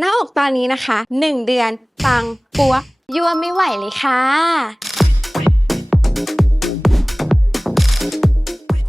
หน้าอกตอนนี้นะคะ 1 เดือนปังปัวยั่วไม่ไหวเลยค่ะ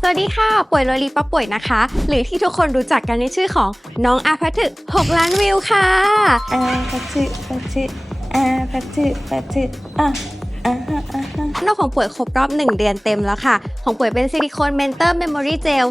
สวัสดีค่ะป่วยโรลีป้าป่วยนะคะ หรือที่ทุกคนรู้จักกันในชื่อของน้องอาพัทึก6ล้านวิวค่ะอาปัจจุปัทึกอาพัทึพัทึอะ อะฮะอะฮะหน้าของป่วยครบรอบ 1 เดือนเต็มแล้วค่ะ ของป่วยเป็นซิลิโคนเมนเตอร์เมมโมรี่เจล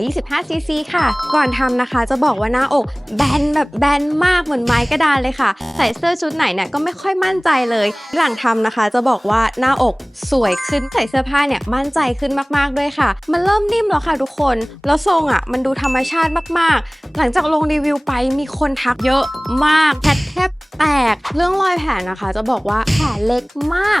225ซีซีค่ะ ก่อนทำนะคะจะบอกว่าหน้าอกแบนแบบแบนมากเหมือนไม้กระดานเลยค่ะ ใส่เสื้อชุดไหนเนี่ยก็ไม่ค่อยมั่นใจเลย หลังทำนะคะจะบอกว่าหน้าอกสวยขึ้นใส่เสื้อผ้าเนี่ยมั่นใจขึ้นมากๆด้วยค่ะ มันเริ่มนิ่มแล้วค่ะทุกคน แล้วทรงอะมันดูธรรมชาติมากๆ หลังจากลงรีวิวไปมีคนทักเยอะมากแทบ แตกเรื่องรอยแผลนะคะ จะบอกว่าแผลเล็กมาก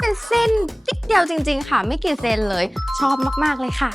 เป็นเส้นติ๊กเดียวจริง ๆ ค่ะ ไม่กี่เซนเลย ชอบมากๆเลยค่ะ